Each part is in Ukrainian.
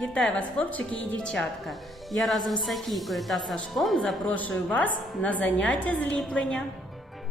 Вітаю вас, хлопчики і дівчатка! Я разом з Софійкою та Сашком запрошую вас на заняття зліплення.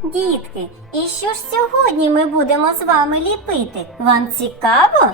Дітки, і що ж сьогодні ми будемо з вами ліпити? Вам цікаво?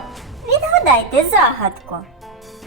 Відгадайте загадку.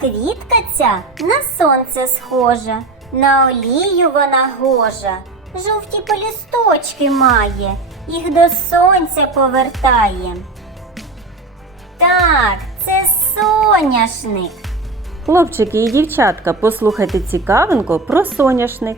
Квітка ця на сонце схожа, на олію вона гожа, жовті полісточки має, їх до сонця повертає. Так, це соняшник. Хлопчики і дівчатка, послухайте цікавинку про соняшник.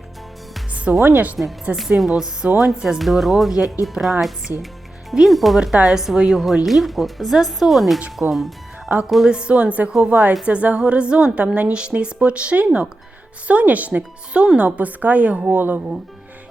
Соняшник це символ сонця, здоров'я і праці. Він повертає свою голівку за сонечком. А коли сонце ховається за горизонтом на нічний спочинок, соняшник сумно опускає голову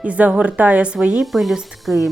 і загортає свої пелюстки.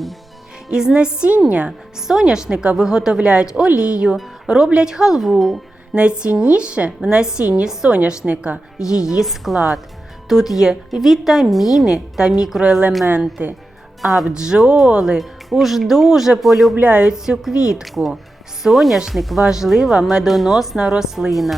Із насіння соняшника виготовляють олію, роблять халву. Найцінніше в насінні соняшника її склад. Тут є вітаміни та мікроелементи. А бджоли уж дуже полюбляють цю квітку. Соняшник важлива медоносна рослина.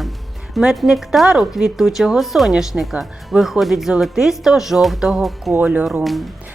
Мед нектару квітучого соняшника виходить золотисто-жовтого кольору.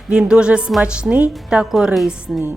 Він дуже смачний та корисний.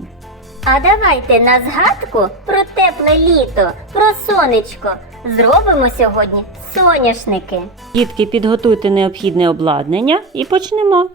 А давайте на згадку про тепле літо, про сонечко. Зробимо сьогодні соняшники. Дітки, підготуйте необхідне обладнання і почнемо.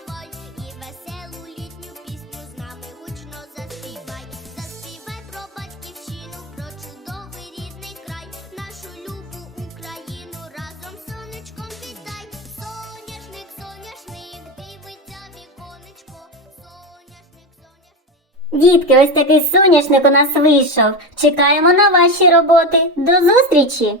Дітки, ось такий соняшник у нас вийшов. Чекаємо на ваші роботи. До зустрічі!